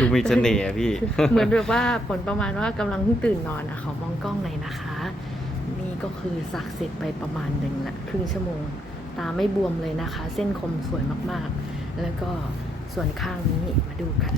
ดูมีเสน่ห์อะพี่ เหมือนแบบว่าผลประมาณว่ากำลังเพิ่งตื่นนอนอะเขามองกล้องหน่อยนะคะ นี่ก็คือสักเสร็จไปประมาณหนึ่งละครึ่งชั่วโมง ตาไม่บวมเลยนะคะ เส้นคมสวยมากๆ แล้วก็ส่วนข้างนี้มาดูกัน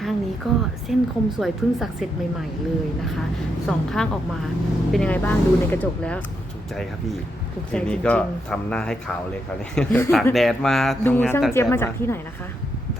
ข้างนี้ก็เส้นคมสวยเพิ่งสักเสร็จใหม่ ๆ เลยนะคะสองข้างออกมาเป็นยังไงบ้างดูในกระจกแล้วถูกใจครับพี่ถูกใจทีจนี้ริก็งทำหน้าให้ขาวเลยครับนี่ตากแดดมาๆดูทำงานช่างตากเจี๊ยบแดดมาจากที่ไหนนะคะ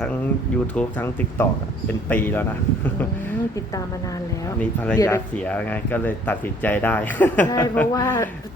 ทั้ง YouTube ทั้ง TikTok อะเป็นปีแล้วนะ อืมติดตามมานานแล้วอันนี้ภรรเดี๋ยยาวเสียไงก็เลยตัดสินใจได้ ใช่เพราะว่า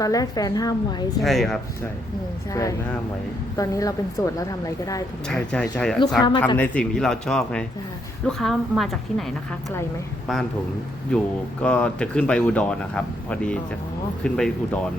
ตอนแรกแฟนห้ามไว้ใช่ไหมใช่ครับ ใช่อืมใช่ แฟนห้ามไว้ตอนนี้เราเป็นโสดแล้วทำอะไรก็ได้ถูกไหม ใช่ใช่ใช่อะลูกค้ามาจาก ทำในสิ่งที่เราชอบไง ใช่ลูกค้ามาจากที่ไหนนะคะ ไกลไหม บ้านผมอยู่ก็จะขึ้นไปอุดรนะครับ พอดีจะอ๋อ ขึ้นไปอุดร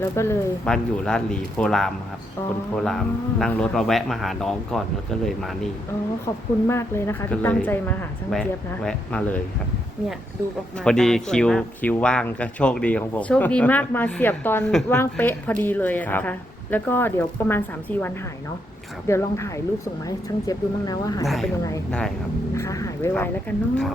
แล้วก็เลย บ้านอยู่ลาดหลีโพรามครับ อ๋อ คนโพราม นั่งรถมาแวะมาหาน้องก่อนแล้วก็เลยมานี่ อ๋อขอบคุณมากเลยนะคะ ก็ที่เลย ตั้งใจมาหาช่างแวะเจี๊ยบนะ แวะมาเลยครับ เนี่ยดูออกมาพอดีตาสยคิวมากคิวว่างก็โชคดีของผม โชคดีมากมาเสียบตอน ว่างเป๊ะพอดีเลยอะครับนะคะแล้วก็เดี๋ยวประมาณ 3-4 วันหายเนาะ ครับเดี๋ยวลองถ่ายรูปส่งมาให้ช่างเจี๊ยบดูบ้างนะว่าหายได้เป็นครับยังไงได้ครับ นะคะ หายไวๆแล้วกันเนาะครับ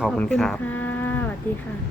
ขอบคุณครับค่ะสวัสดีค่ะ